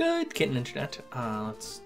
Good kitten internet. Uh, let's.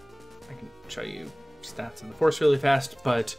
I can show you stats in the force really fast, but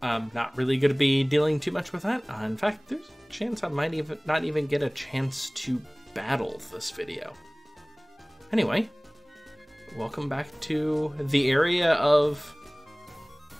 I'm not really going to be dealing too much with that. Uh, in fact, there's a chance I might even not even get a chance to battle this video. Anyway, welcome back to the area of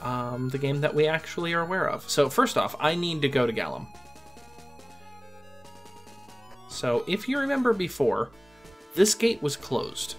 um, the game that we actually are aware of. So first off, I need to go to Galam. So if you remember before, this gate was closed.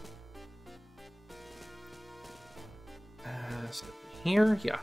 Here, yeah.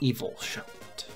Evil Shot.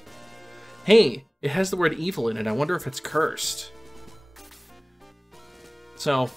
Hey, it has the word evil in it. I wonder if it's cursed. So,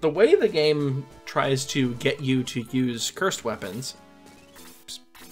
the way the game tries to get you to use cursed weapons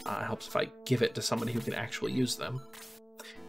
uh, helps if I give it to somebody who can actually use them,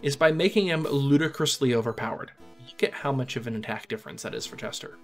is by making them ludicrously overpowered. You get how much of an attack difference that is for Chester.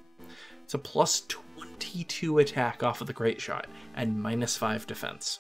It's a plus 22 attack off of the Great Shot and minus 5 defense.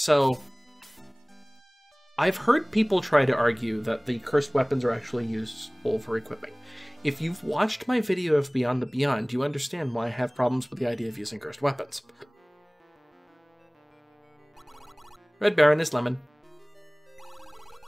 So, I've heard people try to argue that the cursed weapons are actually useful for equipping. If you've watched my video of Beyond the Beyond, you understand why I have problems with the idea of using cursed weapons. Red Baron is Lemon.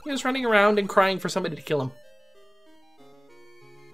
He was running around and crying for somebody to kill him.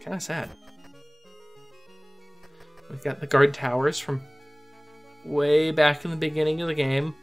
Kinda sad. We've got the guard towers from way back in the beginning of the game.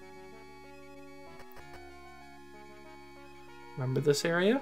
Remember this area?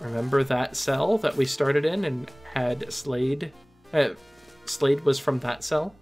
Remember that cell that we started in and had Slade? Uh, Slade was from that cell?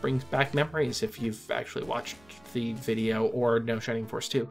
Brings back memories if you've actually watched the video or No Shining Force 2.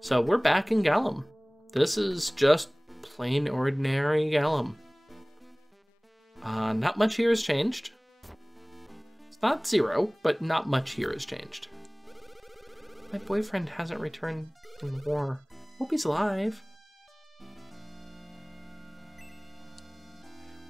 So we're back in Galam. This is just plain ordinary Galam. Uh, not much here has changed. It's not zero, but not much here has changed. My boyfriend hasn't returned from the war. Hope he's alive.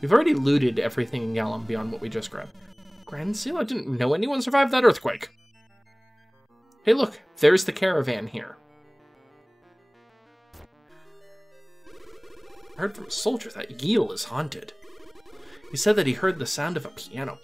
We've already looted everything in Galam beyond what we just grabbed. Granseal? I didn't know anyone survived that earthquake. Hey look, there's the caravan here. I heard from a soldier that Yeel is haunted. He said that he heard the sound of a piano.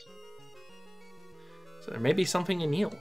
So there may be something in Yeel.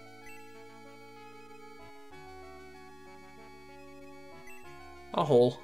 A hole.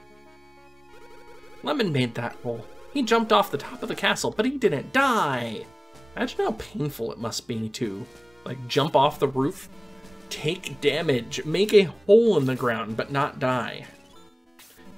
Lemon made that hole. He jumped off the top of the castle, but he didn't die. Imagine how painful it must be to, like, jump off the roof, take damage, make a hole in the ground, but not die.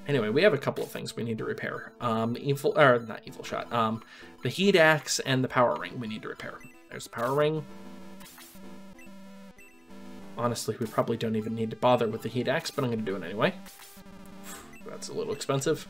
Anyway, we have a couple of things we need to repair. Um, evil, or not evil shot. Um, the heat axe and the power ring we need to repair. There's the power ring. Honestly, we probably don't even need to bother with the heat axe, but I'm going to do it anyway. That's a little expensive.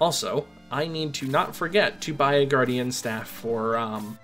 Also, I need to not forget to buy a Guardian staff for, um...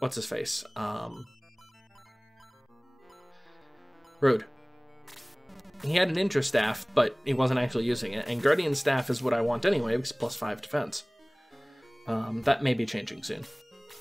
What's his face? Um... Rohde. He had an Intra staff, but he wasn't actually using it, and Guardian staff is what I want anyway, because plus 5 defense. Um, that may be changing soon.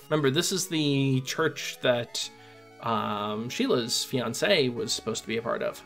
Remember, this is the church that um, Sheela's fiance was supposed to be a part of.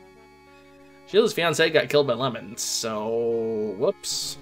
Sheela's fiance got killed by lemons, so whoops.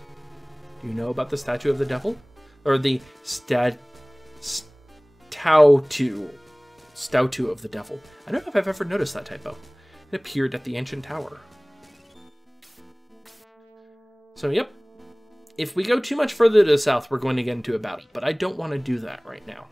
Do you know about the statue of the devil? Or the stat statue statue of the devil. I don't know if I've ever noticed that typo. It appeared at the ancient tower. So yep. If we go too much further to the south, we're going to get into a battle, but I don't want to do that right now.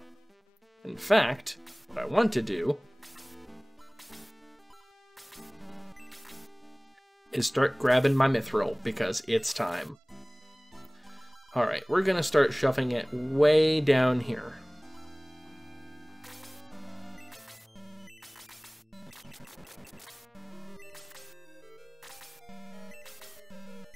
In fact, what I want to do is start grabbing my mithril because it's time. All right, we're gonna start shoving it way down here.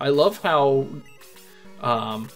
I love how um,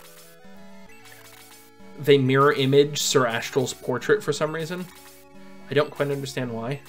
they mirror image Sir Astral's portrait for some reason. I don't quite understand why.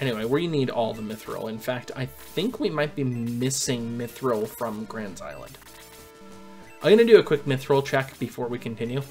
Anyway, we need all the mithril. In fact, I think we might be missing mithril from Grans Island. I'm going to do a quick mithril check before we continue.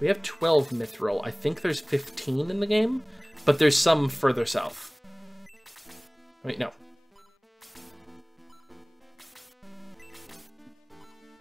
We have 12 mithril. I think there's 15 in the game, but there's some further south. Wait, no.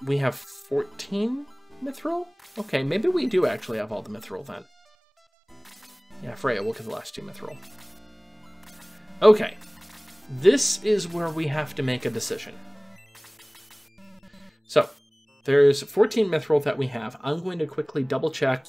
We have 14 mithril? Okay, maybe we do actually have all the mithril then. Yeah, Frayja will get the last two mithril. Okay. This is where we have to make a decision. So, there's 14 mithril that we have. I'm going to quickly double check.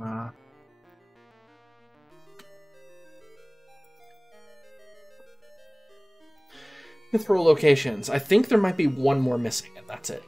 Uh, mithril locations. I think there might be one more missing, and that's it.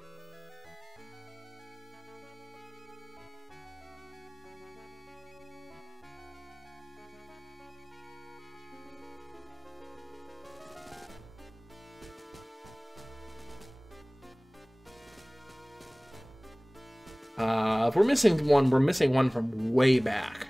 Uh, if we're missing one, we're missing one from way back.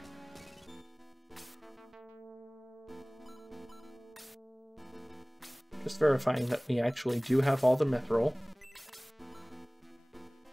Just verifying that we actually do have all the mithril.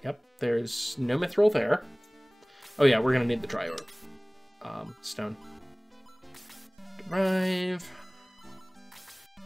Yep, there's no mithril there. Oh yeah, we're gonna need the dry orb. Um, stone. Derive.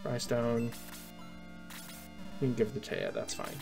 Dry stone. We can give the Taya, that's fine.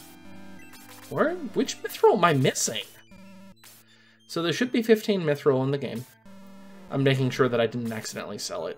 Where? Which mithril am I missing? So there should be 15 mithril in the game. I'm making sure that I didn't accidentally sell it.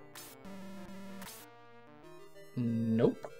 Nope.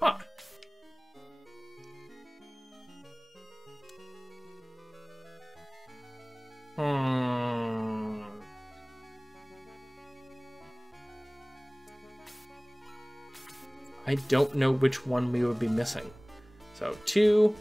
Huh. Hmm. I don't know which one we would be missing. So two,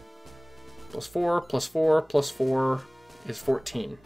plus 4 plus 4 plus 4 is 14.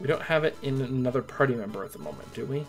We don't have it in another party member at the moment, do we?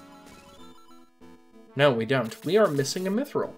No, we don't. We are missing a mithril.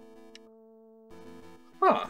Huh.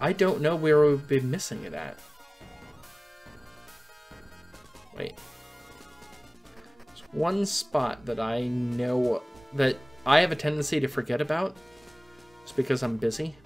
I don't know where we've been missing it at. Wait. There's one spot that I know that I have a tendency to forget about. It's because I'm busy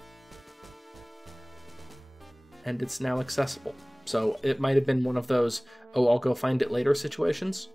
and it's now accessible. So it might have been one of those, oh, I'll go find it later situations.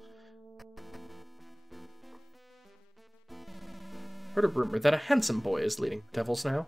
Heard a rumor that a handsome boy is leading Devils now.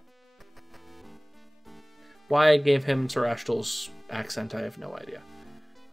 Why I gave him Sir Astral's accent, I have no idea.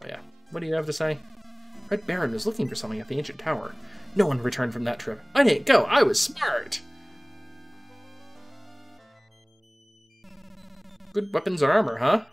Oh yeah, what do you have to say? Red Baron is looking for something at the ancient tower. No one returned from that trip. I didn't go, I was smart! Good weapons or armor, huh?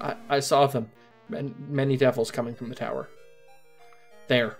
I, I saw them. Many devils coming from the tower. There.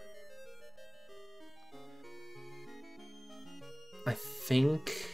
I think...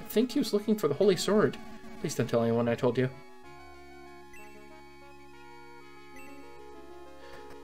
I think he was looking for the Holy Sword. Please don't tell anyone I told you.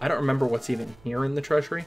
I don't remember what's even here in the treasury.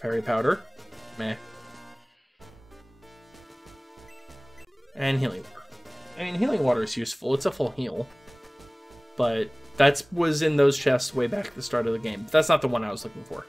Fairy powder. Meh. And healing water. I mean, healing water is useful. It's a full heal. But that was in those chests way back at the start of the game. But that's not the one I was looking for.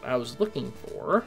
What I was looking for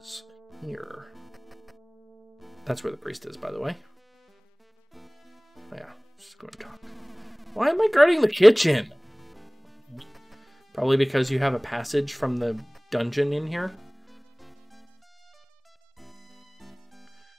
is here. That's where the priest is, by the way. Oh, yeah, just go and talk. Why am I guarding the kitchen? Probably because you have a passage from the dungeon in here.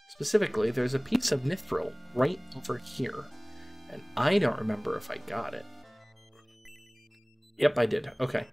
Specifically, there's a piece of mithril right over here, and I don't remember if I got it. Yep, I did. Okay.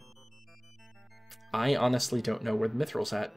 I honestly don't know where the mithril's at.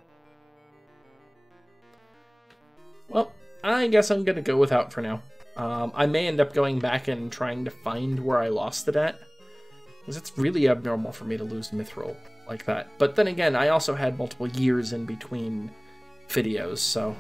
Well, I guess I'm gonna go without for now. Um, I may end up going back and trying to find where I lost it at. It's really abnormal for me to lose Mithril like that. But then again, I also had multiple years in between videos, so...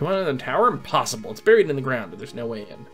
You want the tower? Impossible. It's buried in the ground, there's no way in.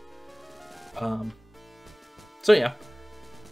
Um, so yeah.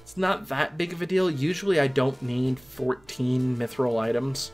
It's not that big of a deal. Usually I don't need 14 Mithril items.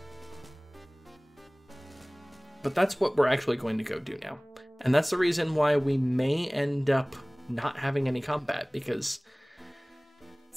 But that's what we're actually going to go do now. And that's the reason why we may end up not having any combat, because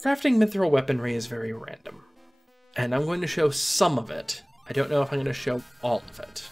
Crafting mithril weaponry is very random, and I'm going to show some of it. I don't know if I'm going to show all of it.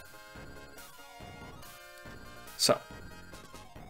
So,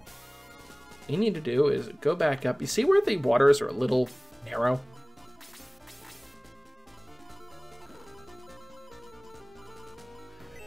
what you need to do is go back up. You see where the waters are a little narrow?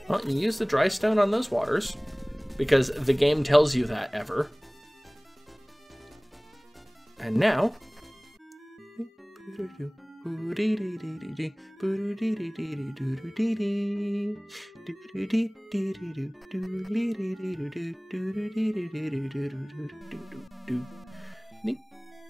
Well, you use the dry stone on those waters, because the game tells you that ever. And now...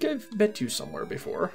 I've met you somewhere before.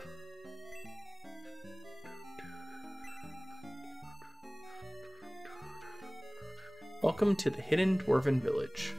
Welcome to the Hidden Dwarven Village.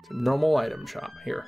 It's a normal item shop here.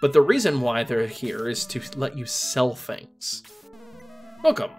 But the reason why they're here is to let you sell things. Welcome.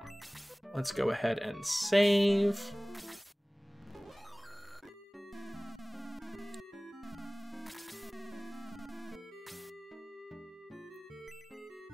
Let's go ahead and save.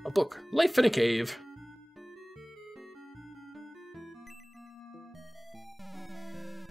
A book. Life in a Cave.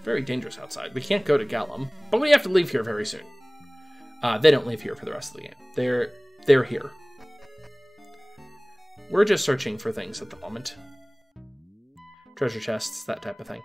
very dangerous outside. We can't go to Galam, but we have to leave here very soon. Uh, they don't leave here for the rest of the game. They're they're here. We're just searching for things at the moment. Treasure chests, that type of thing.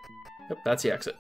Yep, that's the exit.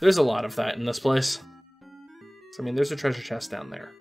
There's a lot of that in this place. So, I mean, there's a treasure chest down there.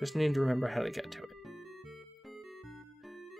Just need to remember how to get to it.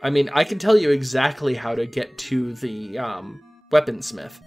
I mean, I can tell you exactly how to get to the um, weaponsmith.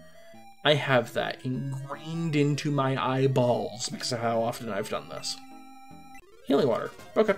I have that ingrained into my eyeballs because of how often I've done this. Healing water. Okay.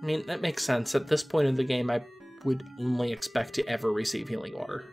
I mean, that makes sense. At this point in the game, I would only expect to ever receive healing water.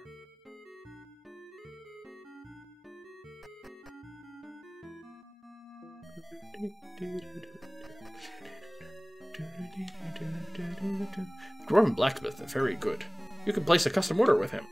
Dwarven blacksmith, very good. You can place a custom order with him.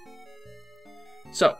So,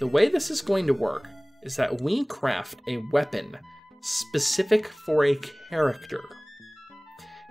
the way this is going to work is that we craft a weapon specific for a character.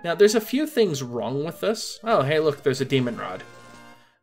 Now, there's a few things wrong with this. Oh, hey, look, there's a demon rod.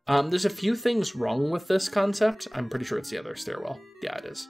Um, there's a few things wrong with this concept. I'm pretty sure it's the other stairwell. Yeah, it is.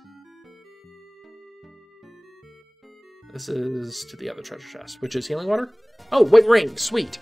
This is to the other treasure chest, which is healing water. Oh, white ring, sweet.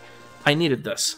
I needed this.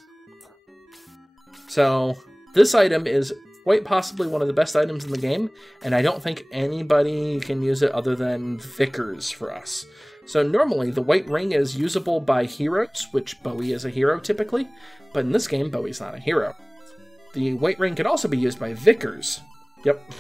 So, this item is quite possibly one of the best items in the game, and I don't think anybody can use it other than Vickers for us. So normally, the white ring is usable by heroes, which Bowie is a hero typically, but in this game, Bowie's not a hero. The white ring can also be used by Vickers. Yep.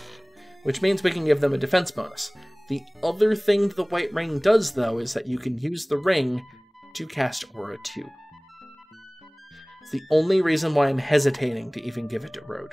Which means we can give them a defense bonus. The other thing the white ring does, though, is that you can use the ring to cast Aura 2. It's the only reason why I'm hesitating to even give it to Rohde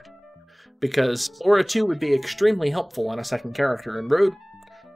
because Aura 2 would be extremely helpful on a second character, and Rohde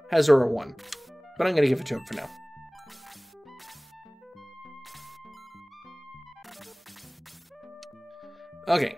has Aura 1. But I'm going to give it to him for now. Okay.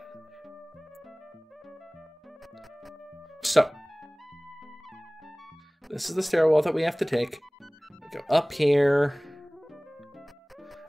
So. This is the stairwell that we have to take. Go up here.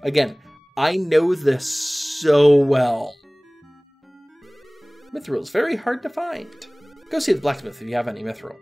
Again, I know this so well. Mithril is very hard to find. Go see the blacksmith if you have any mithril.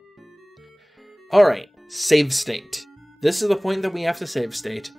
Alright, save state. This is the point that we have to save state.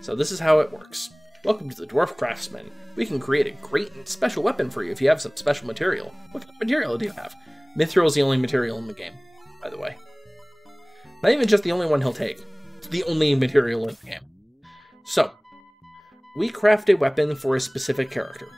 So this is how it works. Welcome to the Dwarf Craftsman. We can create a great and special weapon for you if you have some special material. What kind of material do you have? Mithril is the only material in the game, by the way. Not even just the only one he'll take. It's the only material in the game. So, we craft a weapon for a specific character.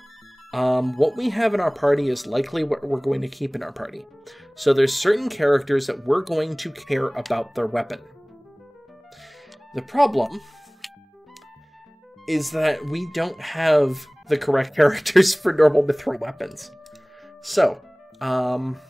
Um, what we have in our party is likely what we're going to keep in our party. So there's certain characters that we're going to care about their weapon. The problem is that we don't have the correct characters for normal mithril weapons. So, um,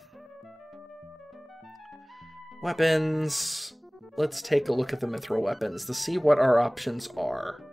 weapons. Let's take a look at the mithril weapons to see what our options are.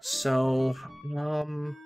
So, um,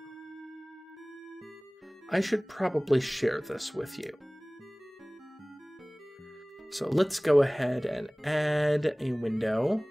I should probably share this with you. So let's go ahead and add a window.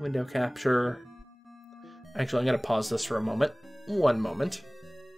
Window capture. Actually, I'm going to pause this for a moment. One moment.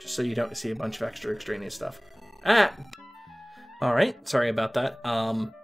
Just so you don't see a bunch of extra extraneous stuff. Ah! Alright, sorry about that. Um,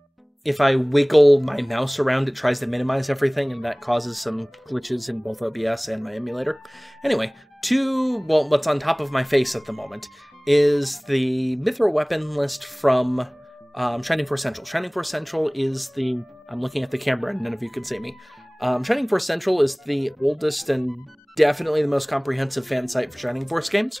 if I wiggle my mouse around, it tries to minimize everything, and that causes some glitches in both OBS and my emulator. Anyway, two, well, what's on top of my face at the moment is the Mithril weapon list from um, Shining Force Central. Shining Force Central is the, I'm looking at the camera and none of you can see me. Um, Shining Force Central is the oldest and definitely the most comprehensive fan site for Shining Force games.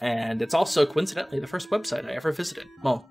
And it's also, coincidentally, the first website I ever visited. Well,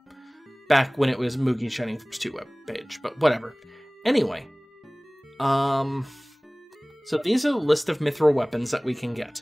back when it was Mookie Shining Force 2 web page, but whatever. Anyway, um, so these are a list of mithril weapons that we can get.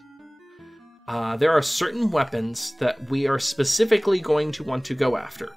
Uh, there are certain weapons that we are specifically going to want to go after.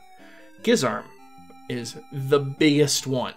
Gisarme is the biggest one.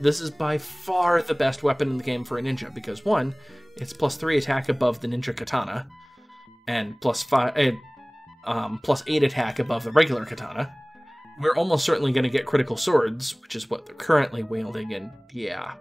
This is by far the best weapon in the game for a ninja because one, it's plus three attack above the ninja katana, and plus five, uh, um, plus eight attack above the regular katana. We're almost certainly going to get critical swords, which is what they're currently wielding, and yeah,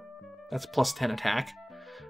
that's plus 10 attack.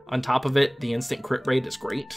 On top of it, the instant crit rate is great.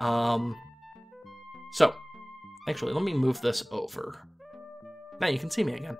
Um, so, actually, let me move this over. Now you can see me again.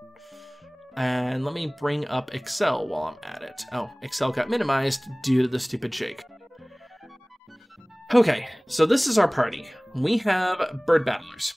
And let me bring up Excel while I'm at it. Oh, Excel got minimized due to the stupid shake. Okay, so this is our party. We have bird battlers.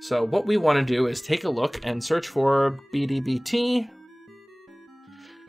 So what we want to do is take a look and search for BDBT.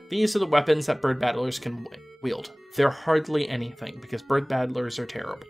These are the weapons that bird battlers can wield. They're hardly anything because bird battlers are terrible.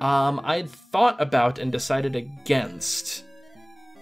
Um, I'd thought about and decided against,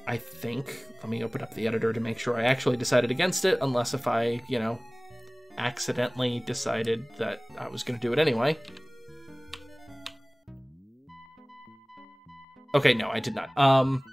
I think, let me open up the editor to make sure I actually decided against it, unless if I, you know, accidentally decided that I was going to do it anyway. Okay, no, I did not. Um,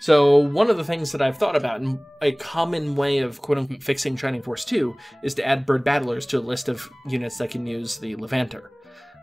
so one of the things that I've thought about, and a common way of quote-unquote fixing Shining Force 2, is to add Bird Battlers to a list of units that can use the Levanter.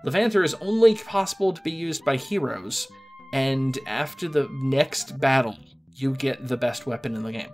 Levanter is only possible to be used by heroes, and after the next battle, you get the best weapon in the game.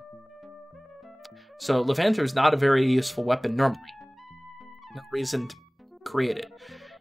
So Levanter is not a very useful weapon normally. No reason to create it.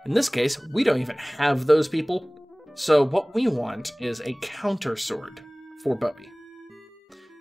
In this case, we don't even have those people, so what we want is a counter sword for Bowie.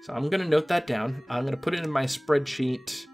So I'm going to note that down. I'm going to put it in my spreadsheet.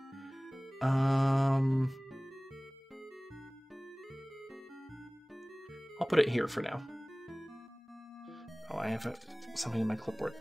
Um, I'll put it here for now. Oh, I have a, something in my clipboard.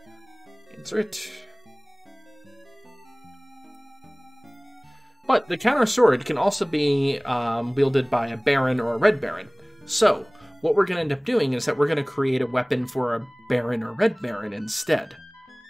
Insert. But the counter sword can also be um, wielded by a Baron or a Red Baron. So, what we're going to end up doing is that we're going to create a weapon for a Baron or Red Baron instead.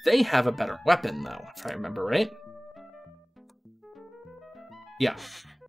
They have a better weapon, though, if I remember right. Yeah.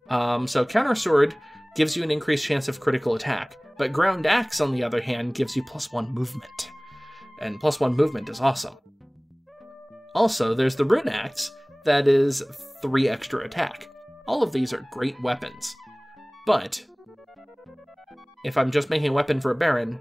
Um, so Counter Sword gives you an increased chance of critical attack, but Ground Axe, on the other hand, gives you plus one movement. And plus one movement is awesome. Also, there's the Rune Axe, that is three extra attack. All of these are great weapons, but if I'm just making a weapon for a Baron,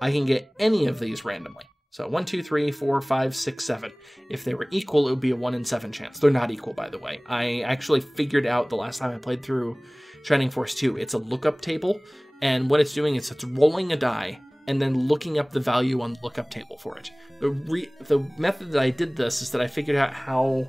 I can get any of these randomly. So one, two, three, four, five, six, seven. If they were equal, it would be a 1 in 7 chance. They're not equal, by the way. I actually figured out the last time I played through Shining Force 2. It's a lookup table, and what it's doing is it's rolling a die and then looking up the value on the lookup table for it. The the method that I did this is that I figured out how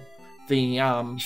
the um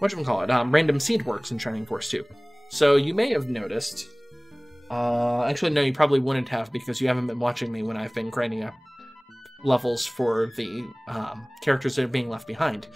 what you call it um random seed works in Shining Force 2. So you may have noticed. Uh, actually, no, you probably wouldn't have because you haven't been watching me when I've been grinding up levels for the um, characters that are being left behind.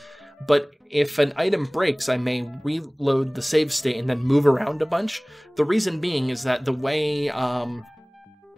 But if an item breaks, I may reload the save state and then move around a bunch. The reason being is that the way um,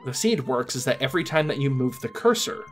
the seed works is that every time that you move the cursor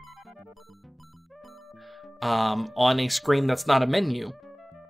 um, on a screen that's not a menu,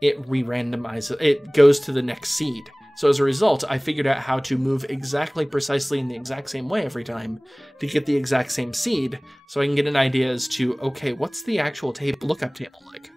it re-randomizes, it goes to the next seed. So as a result, I figured out how to move exactly precisely in the exact same way every time to get the exact same seed, so I can get an idea as to, okay, what's the actual table lookup table like?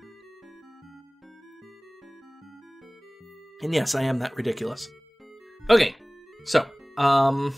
And yes, I am that ridiculous. Okay, so, um...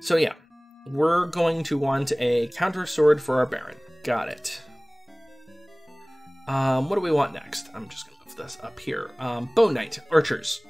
So yeah, we're going to want a counter sword for our Baron. Got it. Um, what do we want next? I'm just gonna this up here. Um, Bow Knight, archers.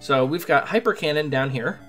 So we've got Hyper Cannon down here.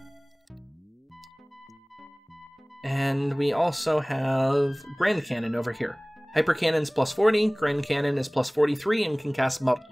And we also have Grand Cannon over here. Hyper Cannon's plus 40, Grand Cannon is plus 43 and can cast Muddle.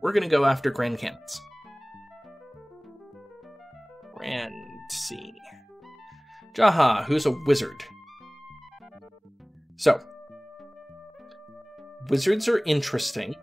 We're going to go after Grand Cannons. Grand C. Jaha, who's a wizard. So, wizards are interesting.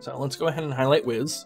So let's go ahead and highlight Wiz.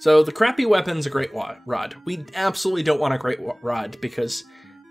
So the crappy weapon's a Great Rod. We absolutely don't want a Great Rod because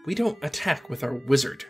we don't attack with our wizard.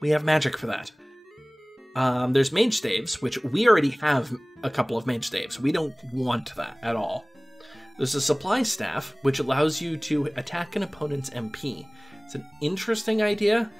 We have magic for that. Um, there's mage staves, which we already have a couple of mage staves. We don't want that at all. There's a supply staff, which allows you to attack an opponent's MP. It's an interesting idea.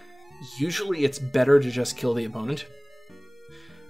Usually it's better to just kill the opponent.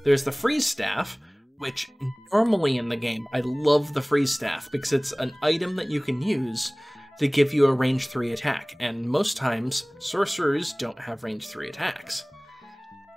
There's the freeze staff, which normally in the game, I love the freeze staff because it's an item that you can use to give you a range 3 attack, and most times, sorcerers don't have range 3 attacks.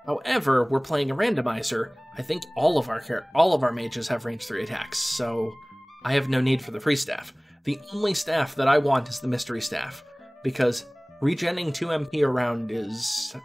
However, we're playing a randomizer. I think all of our all of our mages have range 3 attacks, so I have no need for the free staff. The only staff that I want is the mystery staff, because regenning 2 MP around is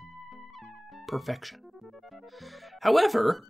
perfection. However,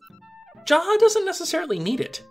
Jaha doesn't necessarily need it.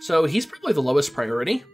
So he's probably the lowest priority.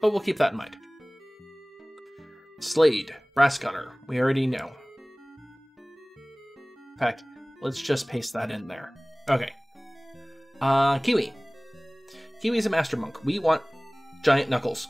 But we'll keep that in mind. Slade, Brass Gunner, we already know. In fact, let's just paste that in there. Okay. Uh, Kiwi. Kiwi's a Master Monk. We want Giant Knuckles.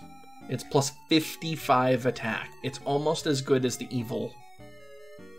It's plus 55 attack. It's almost as good as the Evil,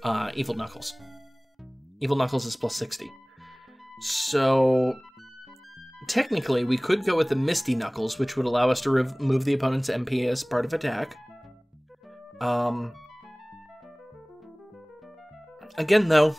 uh, Evil Knuckles. Evil Knuckles is plus 60. So, technically, we could go with the Misty Knuckles, which would allow us to remove the opponent's MP as part of attack. Um, again, though,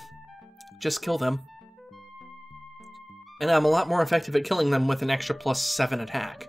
just kill them. And I'm a lot more effective at killing them with an extra plus 7 attack.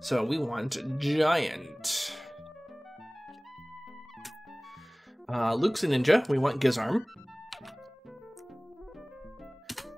So we want Giant. Uh, Luke's a ninja. We want Gisarme.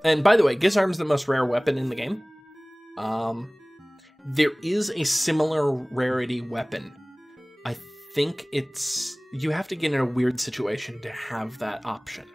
And by the way, Gisarme's the most rare weapon in the game. Um, there is a similar rarity weapon. I think it's... You have to get in a weird situation to have that option.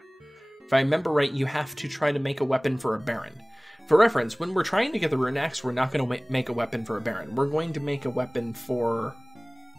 If I remember right, you have to try to make a weapon for a Baron. For reference, when we're trying to get the Rune Axe, we're not going to make a weapon for a Baron. We're going to make a weapon for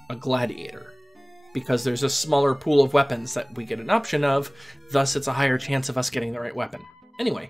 a Gladiator. Because there's a smaller pool of weapons that we get an option of, thus it's a higher chance of us getting the right weapon. Anyway,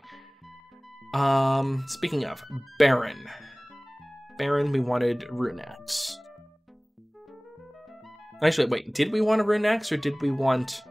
um, speaking of, Baron. Baron, we wanted Rune Axe. Actually, wait, did we want a Rune Axe or did we want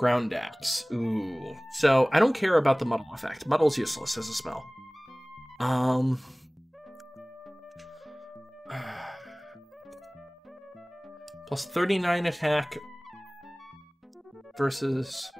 Ground Axe. Ooh. So I don't care about the muddle effect. Muddle's useless as a spell. Um. Plus 39 attack versus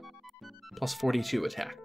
plus 42 attack.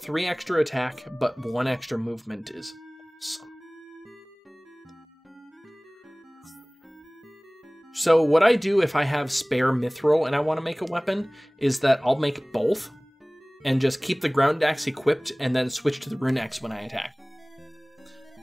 Three extra attack, but one extra movement is awesome. So what I do if I have spare mithril and I want to make a weapon is that I'll make both and just keep the ground axe equipped and then switch to the rune axe when I attack.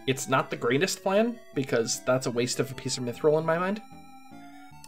It's not the greatest plan because that's a waste of a piece of mithril in my mind.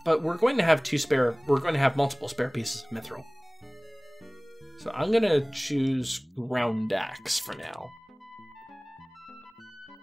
But we're going to have two spare, we're going to have multiple spare pieces of mithril. So I'm going to choose ground axe for now.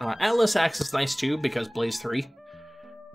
Uh, Atlas axe is nice too because Blaze 3.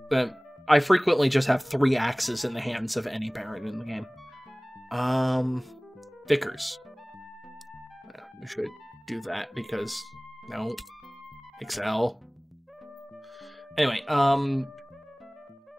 But I frequently just have three axes in the hands of any parent in the game. Um, Vickers. We should do that because no, Excel. Anyway, um,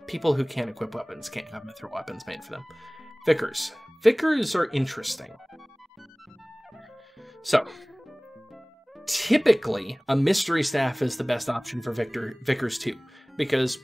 people who can't equip weapons can't have mithril weapons made for them. Vickers. Vickers are interesting. So, typically, a mystery staff is the best option for Victor Vickers too, because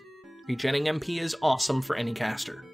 Regenning MP is awesome for any caster.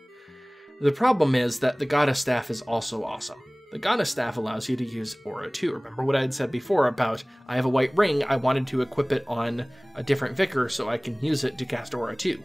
The problem is that the Goddess Staff is also awesome. The Goddess Staff allows you to use Aura too. Remember what I had said before about I have a white ring, I wanted to equip it on a different Vicar so I can use it to cast Aura too.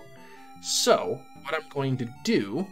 So, what I'm going to do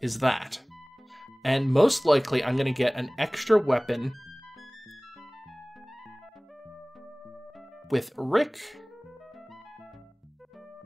is that. And most likely, I'm going to get an extra weapon with Rick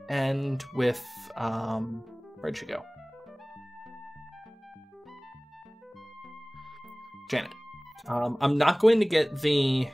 and with, um, where'd she go? Janet. Um, I'm not going to get the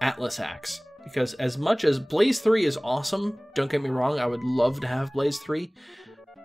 Atlas Axe because as much as Blaze 3 is awesome, don't get me wrong, I would love to have Blaze 3.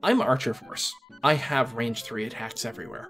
I'm Archer Force. I have range 3 attacks everywhere.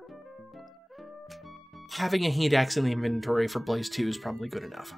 Having a Heat Axe in the inventory for Blaze 2 is probably good enough.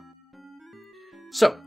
So,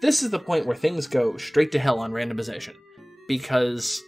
this is the point where things go straight to hell on randomization. Because,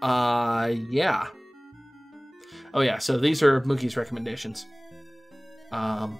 uh, yeah. Oh yeah, so these are Mookie's recommendations. Um,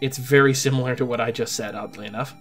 it's very similar to what I just said, oddly enough.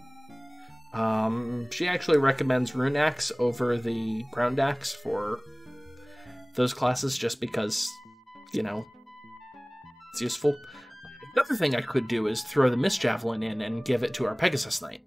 Um, she actually recommends Rune Axe over the Ground Axe for those classes just because, you know, it's useful. Another thing I could do is throw the Mist Javelin in and give it to our Pegasus Knight.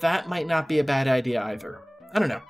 That might not be a bad idea either. I don't know.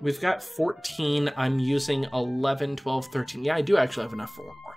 We've got 14. I'm using 11, 12, 13. Yeah, I do actually have enough for one more.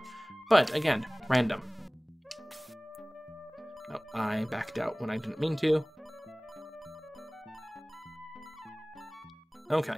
But, again, random. Oh, I backed out when I didn't mean to. Okay.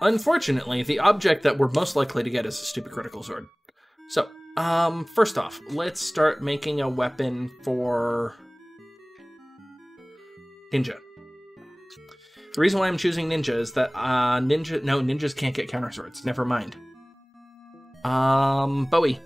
Unfortunately, the object that we're most likely to get is a stupid critical sword. So, um, first off, let's start making a weapon for Ninja. The reason why I'm choosing Ninja is that, uh, Ninja, no, Ninjas can't get counter swords. Never mind. Um, Bowie.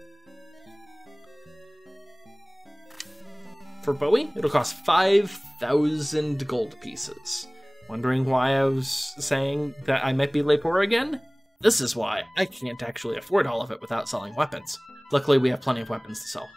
For Bowie, it'll cost 5,000 gold pieces. Wondering why I was saying that I might be Lepore again? This is why. I can't actually afford all of it without selling weapons. Luckily, we have plenty of weapons to sell.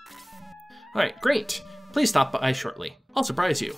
Alright, great. Please stop by shortly. I'll surprise you.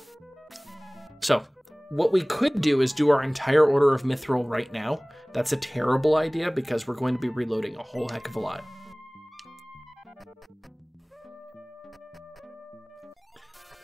So, what we could do is do our entire order of Mithril right now. That's a terrible idea because we're going to be reloading a whole heck of a lot.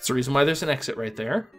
That's the reason why there's an exit right there.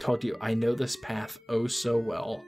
Told you, I know this path oh so well.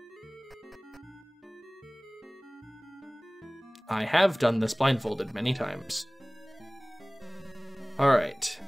I have done this blindfolded many times. Alright.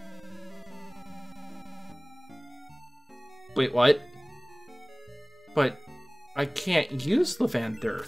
Wait, what? But I can't use Levanter.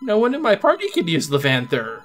No one in my party can use Levanter.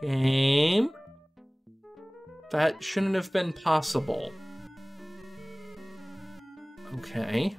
Game? That shouldn't have been possible. Okay.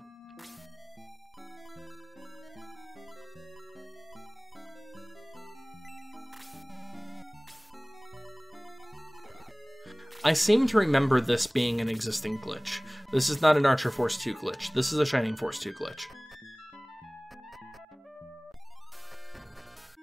I seem to remember this being an existing glitch. This is not an Archer Force 2 glitch. This is a Shining Force 2 glitch.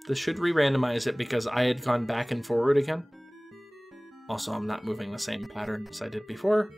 This should re-randomize it because I had gone back and forward again. Also, I'm not moving the same pattern as I did before.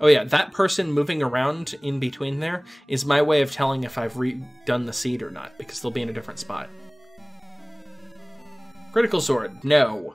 Oh yeah, that person moving around in between there is my way of telling if I've redone the seed or not, because they'll be in a different spot. Critical Sword, no.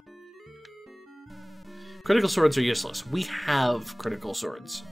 Critical swords are useless. We have critical swords.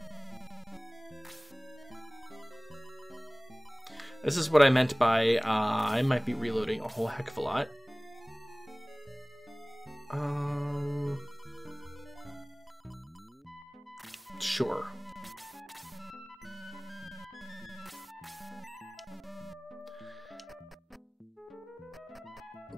This is what I meant by, uh, I might be reloading a whole heck of a lot. Um... Sure.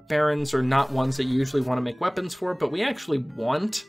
Barons are not ones that you usually want to make weapons for, but we actually want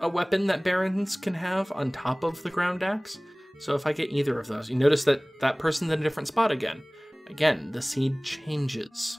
a weapon that Barons can have on top of the ground axe. So if I get either of those, you notice that that person's in a different spot again. Again, the seed changes.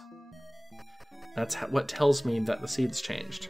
That's what tells me that the seed's changed.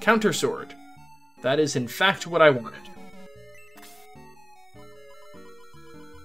Counter sword. That is in fact what I wanted.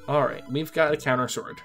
Alright, we've got a counter sword.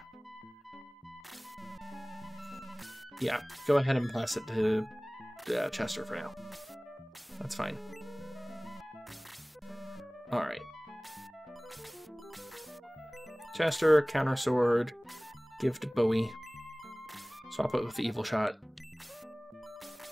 Yeah, go ahead and pass it to uh, Chester for now. That's fine. Alright. Chester, counter sword, give to Bowie. Swap it with the evil shot.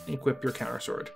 Equip your counter sword.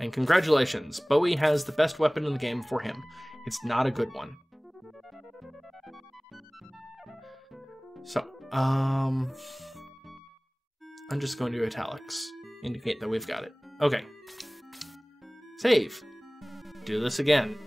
And congratulations, Bowie has the best weapon in the game for him. It's not a good one. So, um... I'm just going to do italics. Indicate that we've got it. Okay. Save. Do this again.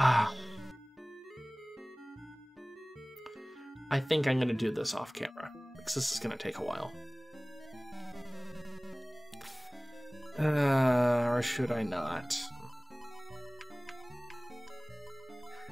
Ah. I think I'm going to do this off camera, because this is going to take a while. Uh, or should I not?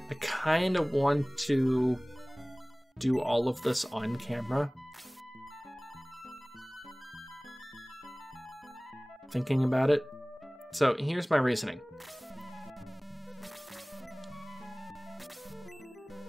I kind of want to do all of this on camera. Thinking about it. So here's my reasoning.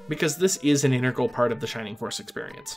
Because this is an integral part of the Shining Force experience.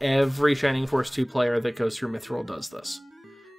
Every Shining Force 2 player that goes through Mithril does this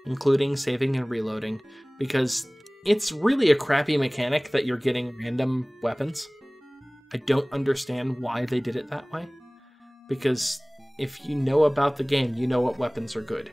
including saving and reloading, because it's really a crappy mechanic that you're getting random weapons. I don't understand why they did it that way, because if you know about the game, you know what weapons are good.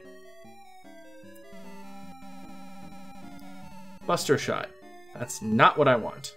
Buster Shot. That's not what I want.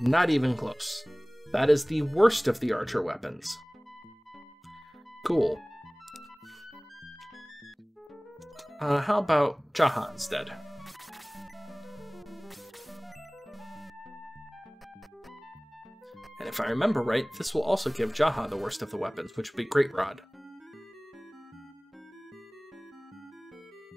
Not even close. That is the worst of the archer weapons. Cool. Uh, how about Jaha instead? And if I remember right, this will also give Jaha the worst of the weapons, which would be Great Rod.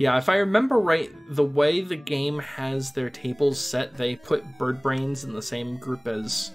Yeah, if I remember right, the way the game has their tables set, they put Bird Brains in the same group as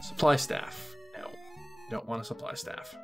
Supply staff. No, you don't want a supply staff.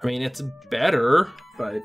I mean, it's better, but...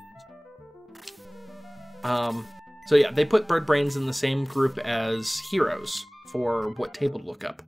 Um, so yeah, they put bird brains in the same group as heroes for what table to look up.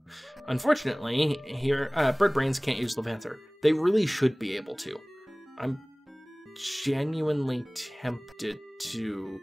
Unfortunately, here uh, bird brains can't use Levanter. They really should be able to. I'm genuinely tempted to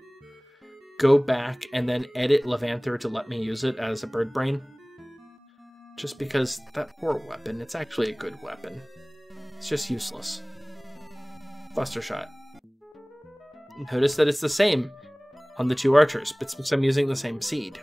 go back and then edit Levanter to let me use it as a bird brain. Just because that poor weapon, it's actually a good weapon. It's just useless. Buster Shot. Notice that it's the same on the two archers, but since I'm using the same seed.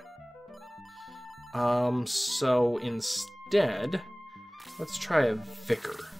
Um, so instead, let's try a Vicar.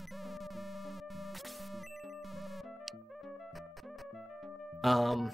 Um,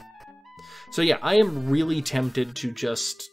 so yeah, I am really tempted to just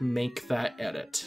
make that edit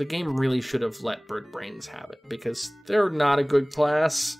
the game really should have let Bird Brains have it, because they're not a good class.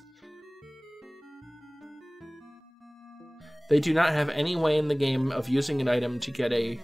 They do not have any way in the game of using an item to get a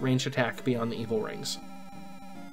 ranged attack beyond the evil rings.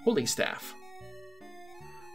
Holy Staff.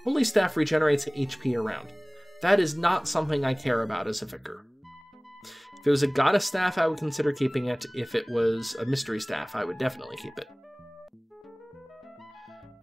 Holy Staff regenerates HP around. That is not something I care about as a vicar. If it was a goddess staff, I would consider keeping it. If it was a mystery staff, I would definitely keep it.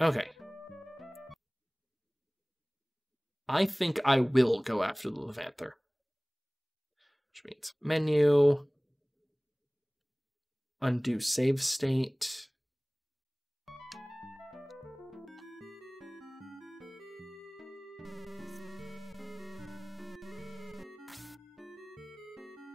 Okay. I think I will go after the Levanter. Which means menu, undo save state.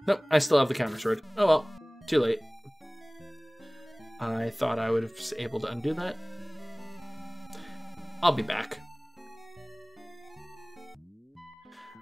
Nope, I still have the counter sword. Oh well, too late. I thought I would have been able to undo that. I'll be back.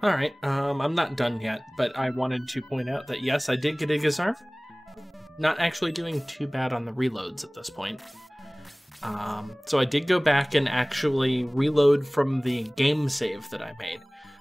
All right, um, I'm not done yet, but I wanted to point out that yes, I did get a Gisarme. Not actually doing too bad on the reloads at this point. Um, so I did go back and actually reload from the game save that I made.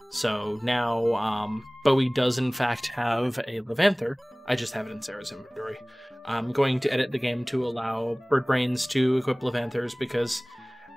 So now um, Bowie does in fact have a Levanter. I just have it in Sarah's inventory. I'm going to edit the game to allow Bird Brains to equip Levanters because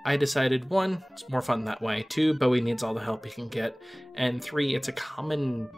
I decided one, it's more fun that way. Two, Bowie needs all the help he can get. And three, it's a common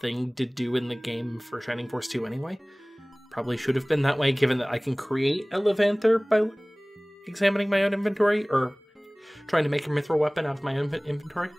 thing to do in the game for Shining Force 2 anyway. Probably should have been that way given that I can create a Levanter by examining my own inventory or trying to make a mithril weapon out of my own inventory.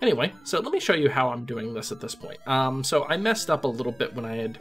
Anyway, so let me show you how I'm doing this at this point. Um, so I messed up a little bit when I had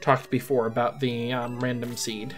talked before about the um, random seed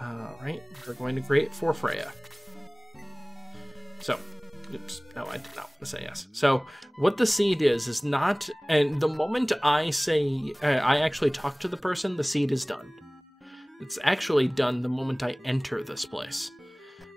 Alright, we're going to create for Frayja. So, Oops, no, I did not want to say yes. So, what the seed is, is not, and the moment I say, uh, I actually talk to the person, the seed is done. It's actually done the moment I enter this place,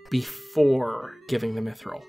before giving the mithril.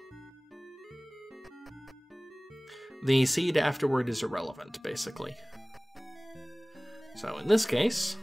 The seed afterward is irrelevant, basically. So, in this case,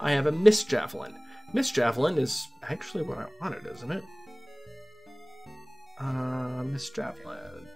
I have a Miss Javelin. Miss Javelin is actually what I wanted, isn't it? Uh, Mist Javelin.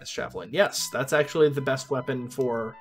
Miss Javelin. Yes, that's actually the best weapon for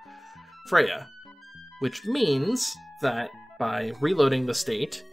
Frayja. Which means that by reloading the state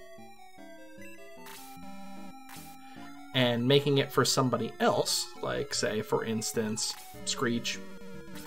and making it for somebody else, like, say, for instance, Skreech.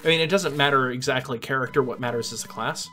I mean, it doesn't matter exactly character, what matters is the class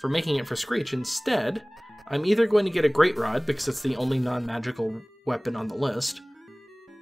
for making it for Skreech. Instead, I'm either going to get a Great Rod, because it's the only non-magical weapon on the list.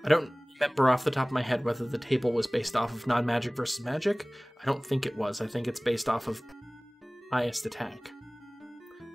I don't remember off the top of my head whether the table was based off of non-magic versus magic. I don't think it was. I think it's based off of highest attack.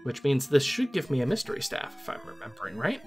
Which means this should give me a Mystery Staff, if I'm remembering right.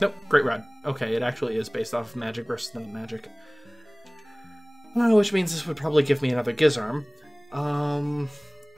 Nope, Great Rod. Okay, it actually is based off of magic versus non-magic. Uh, which means this would probably give me another Gisarme. Um,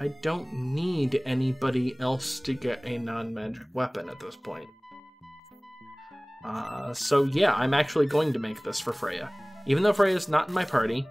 I don't need anybody else to get a non-magic weapon at this point. Uh, so yeah, I'm actually going to make this for Frayja. Even though Frayja's not in my party,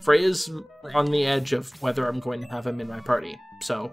Frayja's on the edge of whether I'm going to have him in my party. So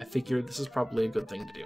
I figure this is probably a good thing to do.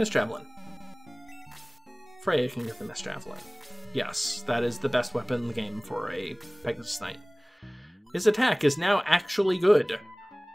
Mist Javelin. Frayja can get the Mist Javelin. Yes, that is the best weapon in the game for a Pegasus Knight. His attack is now actually good.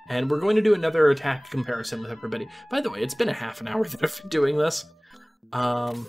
And we're going to do another attack comparison with everybody. By the way, it's been a half an hour that I've been doing this. Um,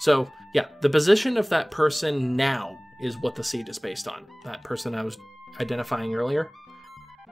so, yeah, the position of that person now is what the seed is based on. That person I was identifying earlier.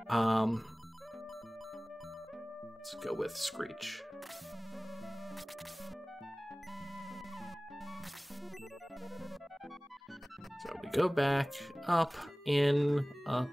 Um, Let's go with Skreech. So we go back, up, in, up,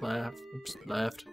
left, oops, left.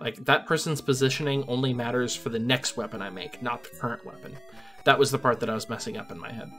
Like, that person's positioning only matters for the next weapon I make, not the current weapon. That was the part that I was messing up in my head.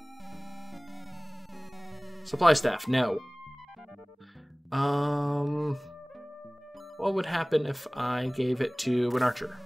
Supply staff, no. Um, what would happen if I gave it to an archer?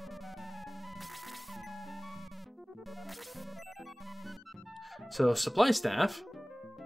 So supply staff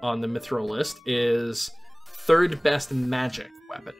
on the mithril list is third best magic weapon.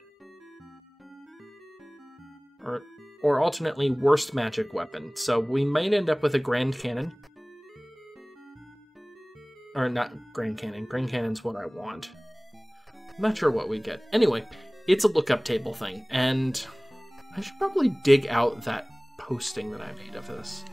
Or or alternately worst magic weapon. So we might end up with a grand cannon. Or not grand cannon. Grand cannon's what I want. I'm not sure what we get. Anyway, it's a lookup table thing, and I should probably dig out that posting that I made of this.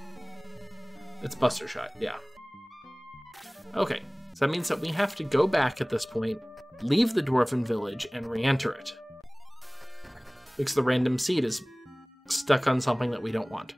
It's Buster Shot, yeah. Okay, so that means that we have to go back at this point, leave the Dwarven Village, and re-enter it. Because the random seed is stuck on something that we don't want.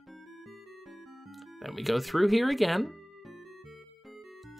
Then we go through here again.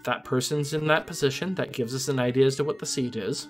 that person's in that position, that gives us an idea as to what the seed is.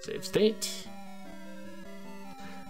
Save state.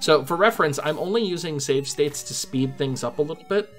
So for reference, I'm only using save states to speed things up a little bit.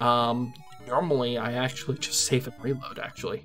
Um, normally, I actually just save and reload, actually.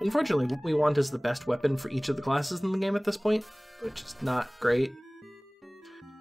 Unfortunately, what we want is the best weapon for each of the classes in the game at this point, which is not great.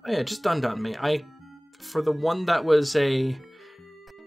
Oh yeah, just dawned on me. I, for the one that was a,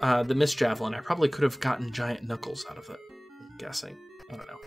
uh, the Mist Javelin, I probably could have gotten Giant Knuckles out of it, I'm guessing. I don't know.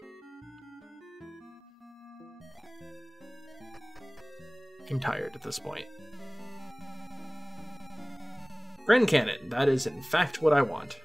I'm tired at this point. Grand Cannon, that is in fact what I want.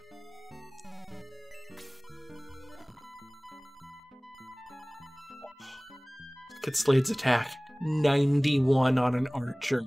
Look at Slade's attack. 91 on an archer.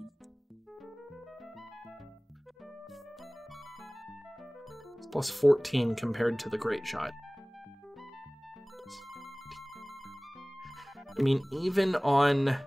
plus 14 compared to the Great Shot. I mean, even on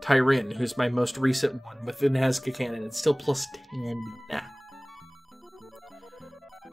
Tyrin, who's my most recent one with the Nazca cannon, it's still plus 10 now.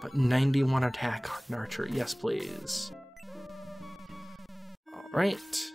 But 91 attack on Archer. Yes, please. Alright.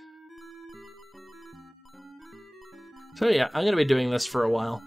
So yeah, I'm going to be doing this for a while.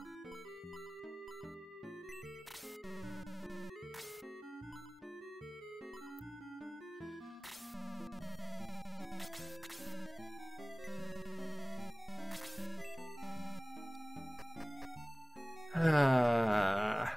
Uh,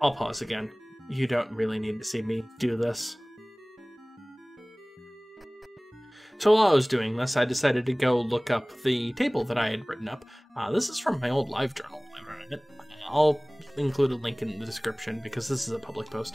I'll pause again. You don't really need to see me do this. So while I was doing this, I decided to go look up the table that I had written up. Uh, this is from my old LiveJournal. I'll include a link in the description because this is a public post.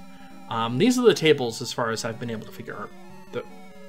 Um, these are the tables as far as I've been able to figure out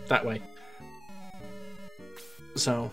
that way. So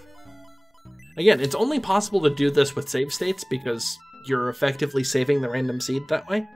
Again, it's only possible to do this with save states because you're effectively saving the random seed that way.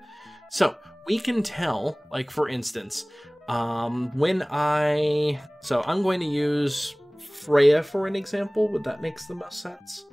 So we can tell, like for instance, um, when I, so I'm going to use Frayja for an example. Would that makes the most sense?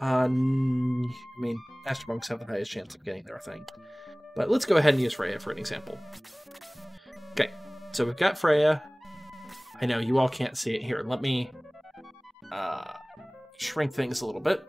Um, I mean, Master Monks have the highest chance of getting their thing. But let's go ahead and use Frayja for an example. Okay, so we've got Frayja. I know you all can't see it here. Let me uh, shrink things a little bit.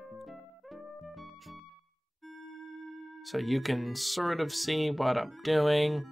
So you can sort of see what I'm doing.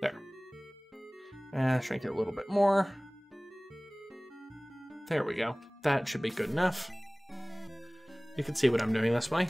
There. And shrink it a little bit more. There we go. That should be good enough. You can see what I'm doing this way.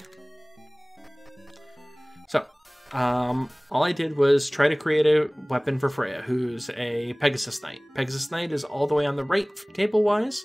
Um, all I did was try to create a weapon for Frayja, who's a Pegasus Knight. Pegasus Knight is all the way on the right table-wise.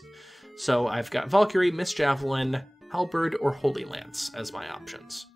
So I've got Valkyrie, Mist Javelin, Halberd, or Holy Lance as my options.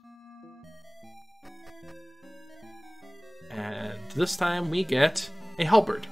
And this time we get a Halberd.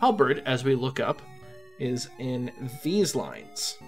Halberd, as we look up, is in these lines.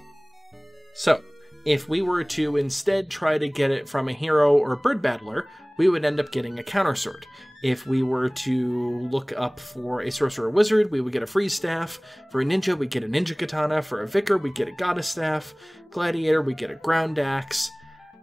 So, if we were to instead try to get it from a hero or bird battler, we would end up getting a counter sword. If we were to look up for a sorcerer wizard, we would get a freeze staff. For a ninja, we get a ninja katana. For a vicar, we get a goddess staff. Gladiator, we get a ground axe.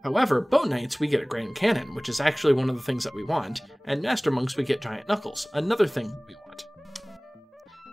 However, bow knights, we get a grand cannon, which is actually one of the things that we want. And master monks, we get giant knuckles, another thing we want.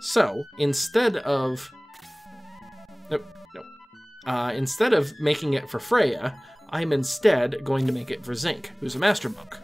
So, instead of... Nope, nope. Uh, instead of making it for Frayja, I'm instead going to make it for Zynk, who's a Master Monk.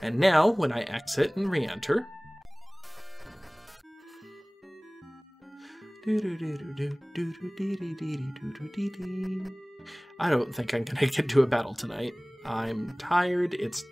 And now, when I exit and re-enter, I don't think I'm gonna get to a battle tonight. I'm tired. It's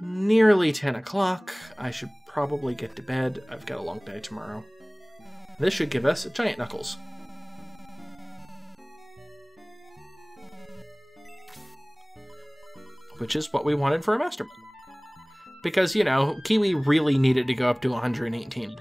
nearly 10 o'clock. I should probably get to bed. I've got a long day tomorrow. This should give us Giant Knuckles. Which is what we wanted for a Master Because, you know, Kiwi really needed to go up to 118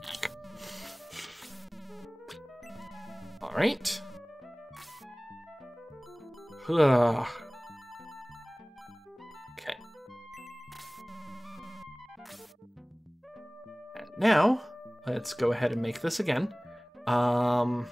Alright. okay. And now, let's go ahead and make this again. Um...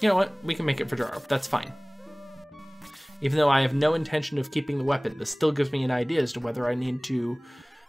You know what? We can make it for Jaro. That's fine. Even though I have no intention of keeping the weapon, this still gives me an idea as to whether I need to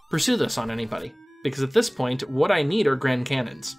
pursue this on anybody. Because at this point, what I need are Grand Cannons.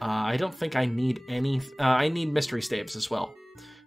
Uh, I don't think I need any... Uh, I need Mystery Staves as well.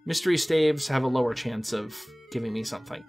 Mystery Staves have a lower chance of giving me something.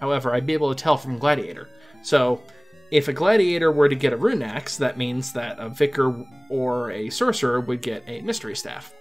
However, I'd be able to tell from Gladiator. So, if a gladiator were to get a rune axe, that means that a vicar or a sorcerer would get a mystery staff.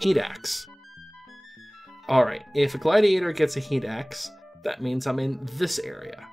Heat axe. Alright, if a gladiator gets a heat axe, that means I'm in this area.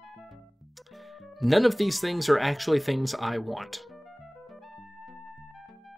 None of these things are actually things I want.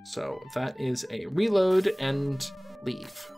So that is a reload and leave.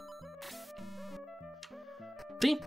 See?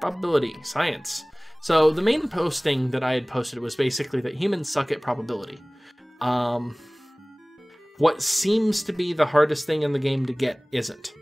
Probability, science. So the main posting that I had posted was basically that humans suck at probability. Um, what seems to be the hardest thing in the game to get isn't.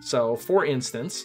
So, for instance,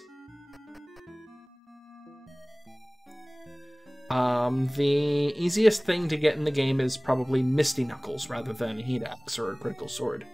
um, the easiest thing to get in the game is probably Misty Knuckles rather than a Heat Axe or a Critical Sword.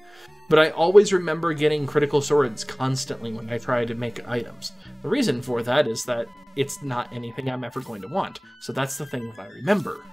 But I always remember getting Critical Swords constantly when I try to make items. The reason for that is that it's not anything I'm ever going to want, so that's the thing that I remember.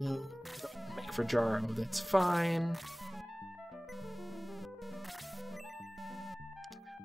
Make for Jaro, that's fine.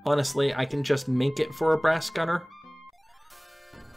Honestly, I can just make it for a Brass Gunner.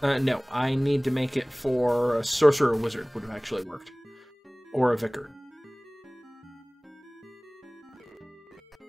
Uh, no, I need to make it for a Sorcerer Wizard would have actually worked. Or a Vicar.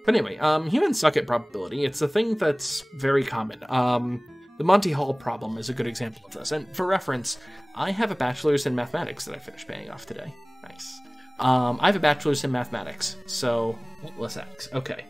But anyway, um, humans suck at probability. It's a thing that's very common. Um, the Monty Hall problem is a good example of this. And for reference, I have a bachelor's in mathematics that I finished paying off today. Nice. Um, I have a bachelor's in mathematics, so Atlas Axe. Okay.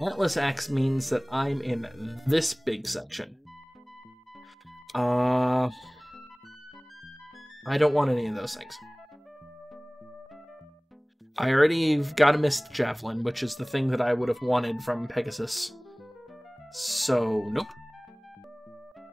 Atlas Axe means that I'm in this big section. Uh, I don't want any of those things. I already got a mist javelin, which is the thing that I would have wanted from Pegasus. So, nope.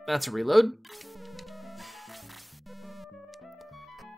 That's a reload.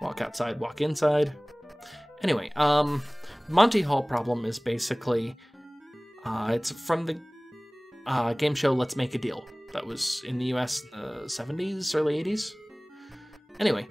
Walk outside, walk inside. Anyway, um, Monty Hall problem is basically, uh, it's from the uh, game show Let's Make a Deal that was in the US in the 70s, early 80s. Anyway,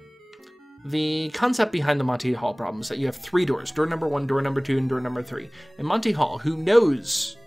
the concept behind the Monty Hall problem is that you have three doors door number one, door number two, and door number three. And Monty Hall, who knows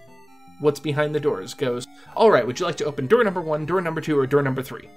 what's behind the doors, goes, All right, would you like to open door number one, door number two, or door number three?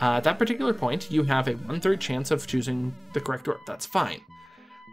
Uh, at that particular point, you have a one third chance of choosing the correct door. That's fine.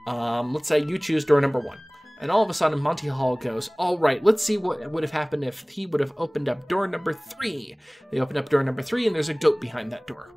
Um, let's say you choose door number one. And all of a sudden, Monty Hall goes, All right, let's see what would have happened if he would have opened up door number three. They open up door number three, and there's a goat behind that door.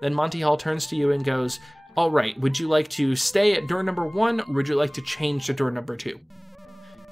Then Monty Hall turns to you and goes, All right, would you like to stay at door number one, or would you like to change to door number two?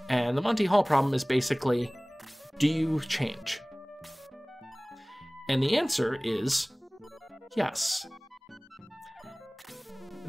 And the Monty Hall problem is basically, Do you change? And the answer is yes.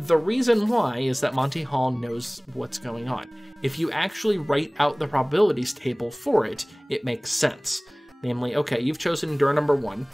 The reason why is that Monty Hall knows what's going on. If you actually write out the probabilities table for it, it makes sense. Namely, okay, you've chosen door number one.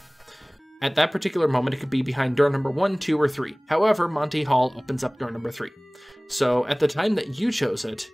At that particular moment, it could be behind door number one, two, or three. However, Monty Hall opens up door number three. So at the time that you chose it,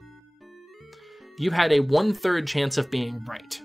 you had a one third chance of being right.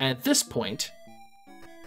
At this point,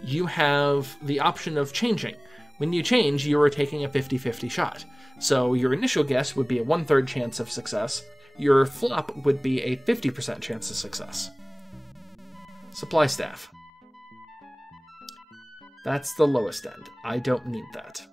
you have the option of changing. When you change, you are taking a 50 50 shot. So your initial guess would be a one third chance of success, your flop would be a 50% chance of success. Supply staff. That's the lowest end. I don't need that.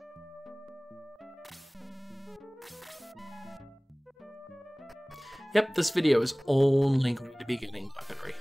Yep, this video is only going to be getting weaponry.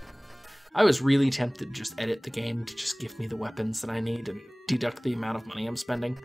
I was really tempted to just edit the game to just give me the weapons that I need and deduct the amount of money I'm spending.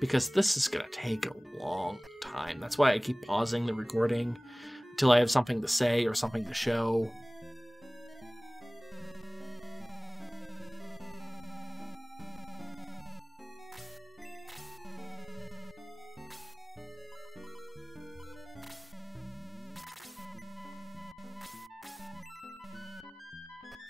Because this is going to take a long time. That's why I keep pausing the recording until I have something to say or something to show.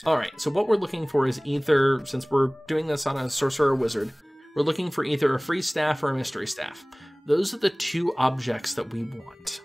Alright, so what we're looking for is either, since we're doing this on a sorcerer wizard, we're looking for either a free staff or a mystery staff. Those are the two objects that we want.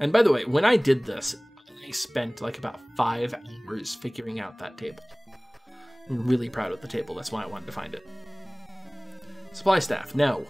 And by the way, when I did this, I spent like about five hours figuring out that table. I'm really proud of the table, that's why I wanted to find it. Supply staff, no.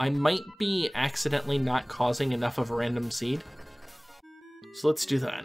I might be accidentally not causing enough of a random seed. So let's do that.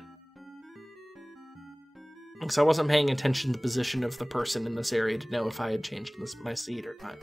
Because I wasn't paying attention to the position of the person in this area to know if I had changed this, my seat or not.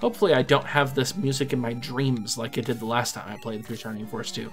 Hopefully I don't have this music in my dreams like I did the last time I played Returning Force 2.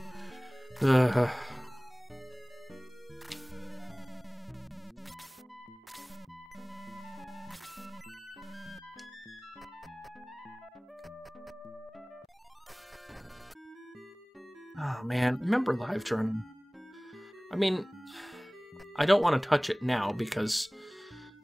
Ugh. Uh, Oh man, remember LiveJournal. I mean, I don't want to touch it now because,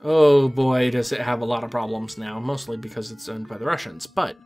oh boy, does it have a lot of problems now. Mostly because it's owned by the Russians. But,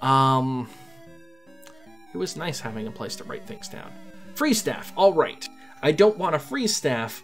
um, it was nice having a place to write things down. Free staff, all right. I don't want a free staff,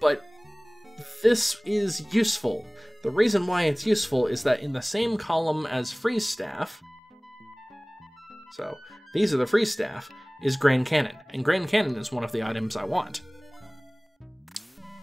but this is useful. The reason why it's useful is that in the same column as free staff, so these are the free staff, is Grand Cannon, and Grand Cannon is one of the items I want.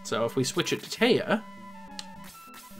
So if we switch it to Taya,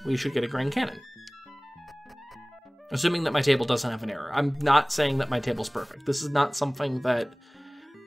we should get a Grand Cannon. Assuming that my table doesn't have an error. I'm not saying that my table's perfect. This is not something that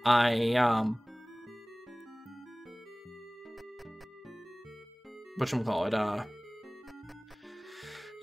I, um... Whatchamacallit, uh...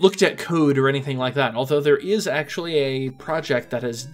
Looked at code or anything like that. Although there is actually a project that has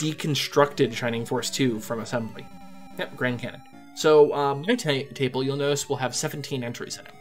deconstructed Shining Force 2 from assembly. Yep, Grand Cannon. So um, my table, you'll notice, will have 17 entries in it.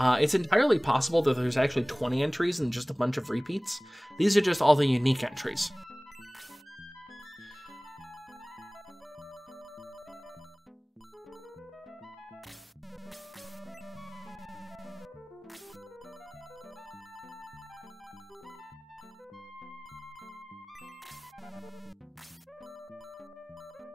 Uh, it's entirely possible that there's actually 20 entries and just a bunch of repeats. These are just all the unique entries.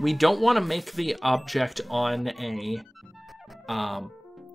We don't want to make the object on a um,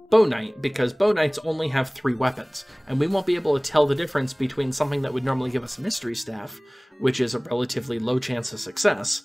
bow knight because bow knights only have three weapons, and we won't be able to tell the difference between something that would normally give us a mystery staff, which is a relatively low chance of success,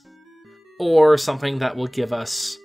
or something that will give us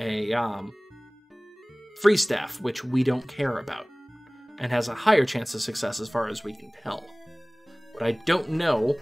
a um, free staff, which we don't care about, and has a higher chance of success as far as we can tell. What I don't know,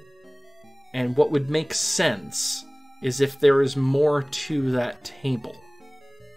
and what would make sense is if there is more to that table.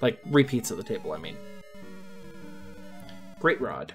Like, repeats of the table, I mean. Great Rod.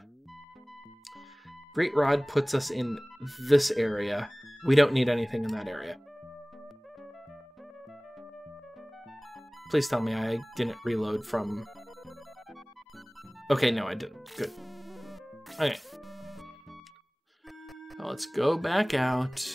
Great Rod puts us in this area. We don't need anything in that area. Please tell me I didn't reload from... Okay, no, I didn't. Good. Okay. Now let's go back out.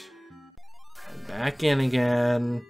And back in again.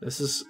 This is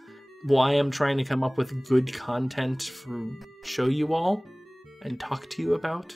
why I'm trying to come up with good content for show you all and talk to you about.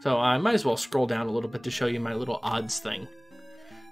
So I might as well scroll down a little bit to show you my little odds thing.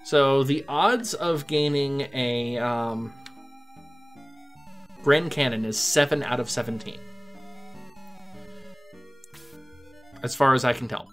So the odds of gaining a um, Grand Cannon is 7 out of 17. As far as I can tell.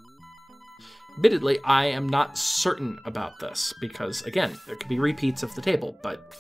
Admittedly, I am not certain about this, because, again, there could be repeats of the table, but...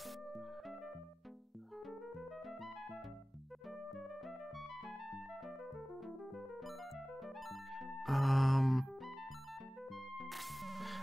Um...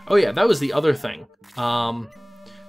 Oh yeah, that was the other thing. Um,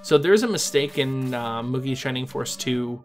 so there's a mistake in uh, Mugi Shining Force 2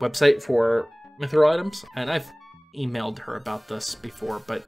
website for Mithril items, and I've emailed her about this before, but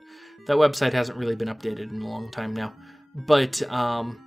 that website hasn't really been updated in a long time now. But um,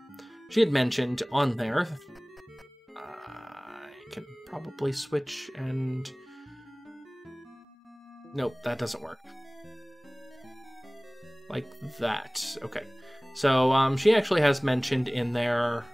she had mentioned on there, uh, I can probably switch and... Nope, that doesn't work. Like that. Okay. So um, she actually has mentioned in there,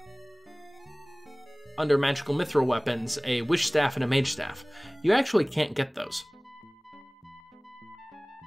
under magical mithril weapons, a wish staff and a mage staff. You actually can't get those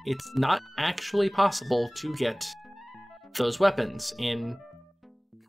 it's not actually possible to get those weapons in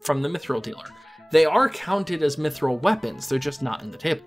from the mithril dealer. They are counted as mithril weapons, they're just not in the table.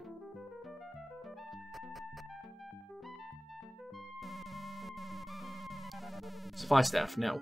Supply staff, no.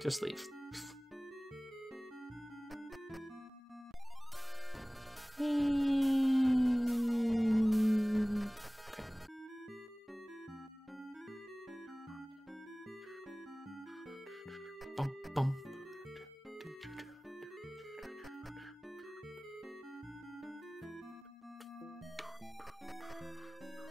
Just leave.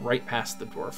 Right past the dwarf.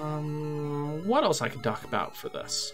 Um, what else I can talk about for this?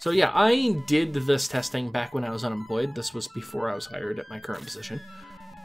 So yeah, I did this testing back when I was unemployed. This was before I was hired at my current position.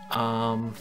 Um,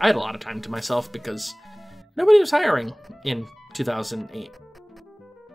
I had a lot of time to myself because nobody was hiring in 2008.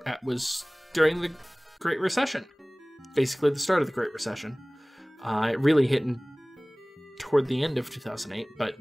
That was during the Great Recession, basically the start of the Great Recession. Uh, it really hit in, toward the end of 2008, but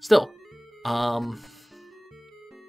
still, um,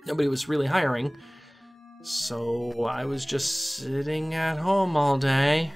nobody was really hiring. So I was just sitting at home all day.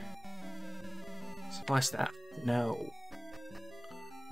Supply staff. No.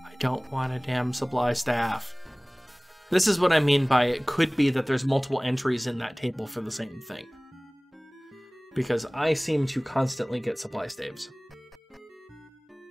I don't want a damn supply staff. This is what I mean by it could be that there's multiple entries in that table for the same thing. Because I seem to constantly get supply staves.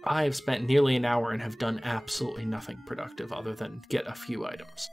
I have spent nearly an hour and have done absolutely nothing productive other than get a few items.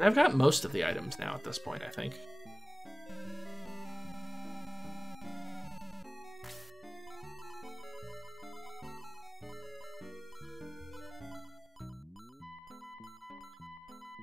I've got most of the items now at this point, I think.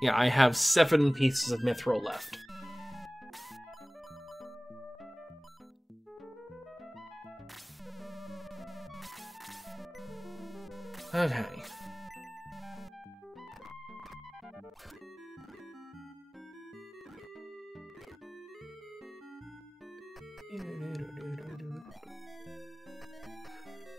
Yeah, I have seven pieces of mithril left. Okay.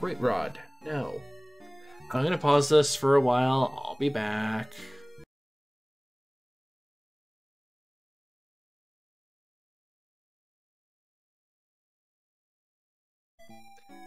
Great rod. No. I'm gonna pause this for a while. I'll be back.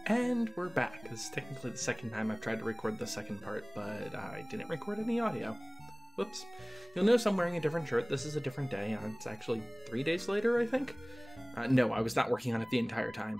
And we're back. This is technically the second time I've tried to record the second part, but I didn't record any audio. Whoops. You'll notice I'm wearing a different shirt. This is a different day. It's actually three days later, I think. Uh, no, I was not working on it the entire time.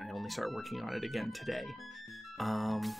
I only started working on it again today. Um,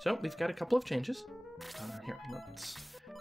so we've got a couple of changes. Uh, here, let's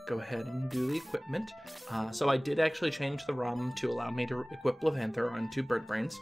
go ahead and do the equipment. Uh, so I did actually change the ROM to allow me to equip Levanter onto Bird Brains.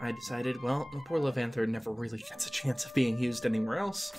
I decided, well, the poor Levanter never really gets a chance of being used anywhere else,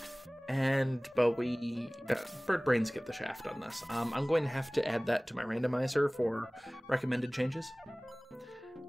and but we uh, Bird Brains get the shaft on this. Um, I'm going to have to add that to my randomizer for recommended changes.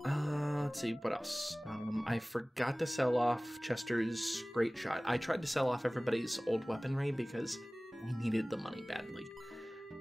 Uh, let's see, what else? Um, I forgot to sell off Chester's Great Shot. I tried to sell off everybody's old weaponry because we needed the money badly.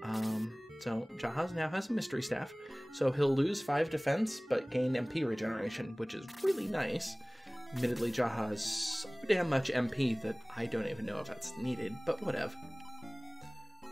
Um, so Jahaz now has a Mystery Staff, so he'll lose 5 defense, but gain MP regeneration, which is really nice. Admittedly, Jaha has so damn much MP that I don't even know if that's needed, but whatever.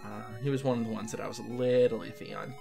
Uh, he was one of the ones that I was a little iffy on.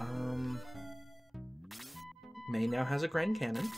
Um, May now has a Grand Cannon.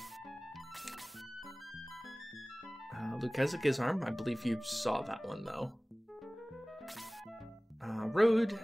Uh, Luke has a Gisarme. I believe you saw that one, though. Uh, Rohde.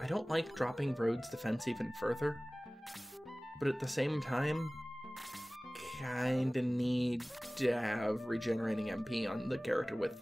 I don't like dropping Rohde's defense even further. But at the same time, kinda need to have regenerating MP on the character with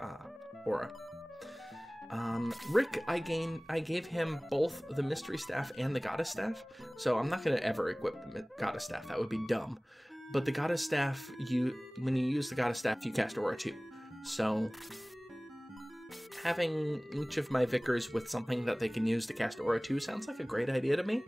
uh, Aura. Um, Rick, I gain, I gave him both the Mystery Staff and the Goddess Staff, so I'm not gonna ever equip the Goddess Staff. That would be dumb. But the Goddess Staff, you when you use the Goddess Staff, you cast Aura too. So having each of my Vicars with something that they can use to cast Aura 2 sounds like a great idea to me.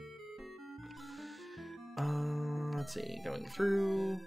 Uh, let's see, going through.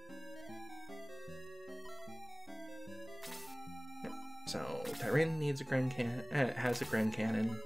So Tyrin needs a grand can uh, has a grand cannon.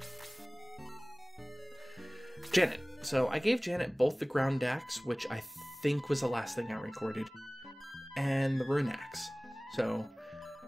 Janet. So I gave Janet both the ground axe, which I think was the last thing I recorded, and the rune axe. So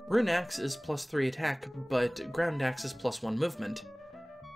rune axe is plus three attack, but ground axe is plus one movement.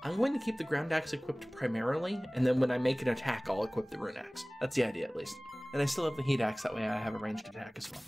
I'm going to keep the ground axe equipped primarily, and then when I make an attack, I'll equip the rune axe. That's the idea, at least. And I still have the heat axe, that way I have a ranged attack as well.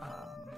Um,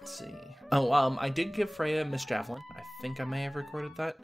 let's see. Oh, um, I did give Frayja Mist Javelin. I think I may have recorded that.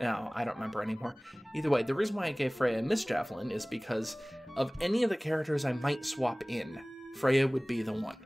No, I don't remember anymore. Either way, the reason why I gave Frayja Mist Javelin is because of any of the characters I might swap in, Frayja would be the one.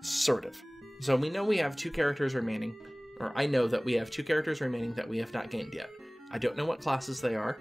Sort of. So we know we have two characters remaining, or I know that we have two characters remaining that we have not gained yet. I don't know what classes they are,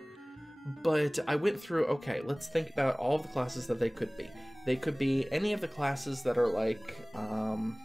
but I went through, okay, let's think about all of the classes that they could be. They could be any of the classes that are like um,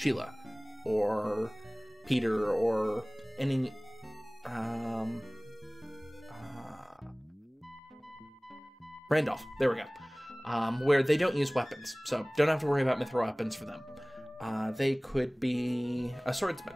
Sheela, or Peter, or any. Um, uh, Randolf. There we go. Um, where they don't use weapons, so don't have to worry about mithril weapons for them. Uh, they could be a swordsman,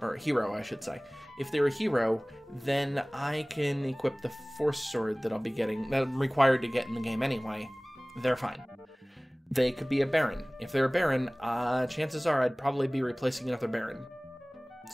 or a hero, I should say. If they're a hero, then I can equip the force sword that I'll be getting, that I'm required to get in the game anyway. They're fine. They could be a baron. If they're a baron, uh, chances are I'd probably be replacing another baron.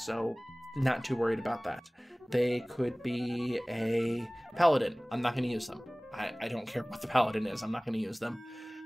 So, not too worried about that. They could be a paladin. I'm not going to use them. I, I don't care what the paladin is. I'm not going to use them.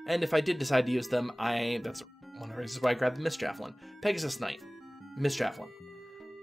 And if I did decide to use them, I that's one of the reasons why I grabbed the Mist Javelin. Pegasus Knight. Mist Javelin.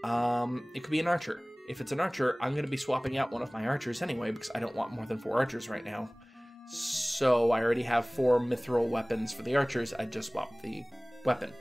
Um, it could be an archer. If it's an archer, I'm going to be swapping out one of my archers anyway because I don't want more than four archers right now. So I already have four mithril weapons for the archers. I just swap the weapon.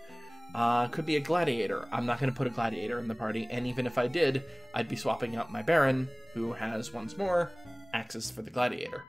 Uh, could be a gladiator. I'm not going to put a gladiator in the party, and even if I did, I'd be swapping out my baron, who has once more axes for the gladiator.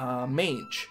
Uh, mage.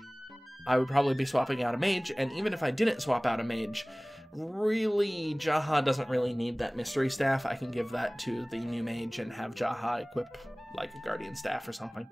I would probably be swapping out a mage, and even if I didn't swap out a mage, really, Jaha doesn't really need that mystery staff. I can give that to the new mage and have Jaha equip like a guardian staff or something.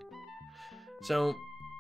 So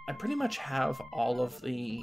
I pretty much have all of the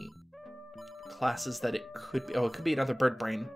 classes that it could be. Oh, it could be another bird brain.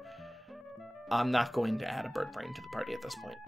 I'm not going to add a bird brain to the party at this point.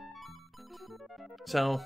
So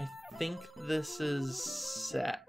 I think this is set.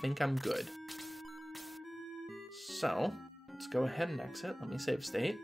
Think I'm good. So let's go ahead and exit. Let me save state.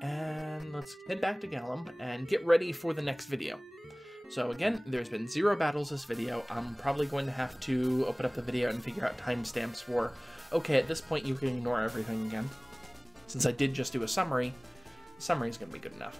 And let's head back to Galam and get ready for the next video. So again, there's been zero battles this video. I'm probably going to have to open up the video and figure out timestamps for, okay, at this point you can ignore everything again. Since I did just do a summary, summary is going to be good enough.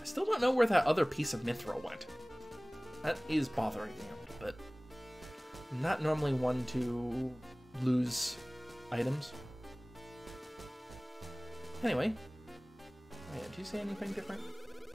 I still don't know where that other piece of mithril went. That is bothering me a little bit. I'm not normally one to lose items. Anyway, oh Wait, did you say anything different?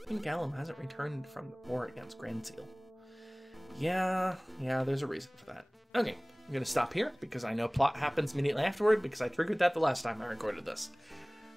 I think Galam hasn't returned from the war against Granseal. Yeah, yeah, there's a reason for that. Okay, I'm gonna stop here because I know plot happens immediately afterward because I triggered that the last time I recorded this.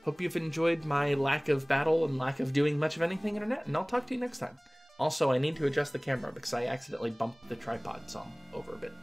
Hope you've enjoyed my lack of battle and lack of doing much of anything internet, and I'll talk to you next time. Also, I need to adjust the camera because I accidentally bumped the tripod some over a bit.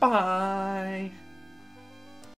Bye!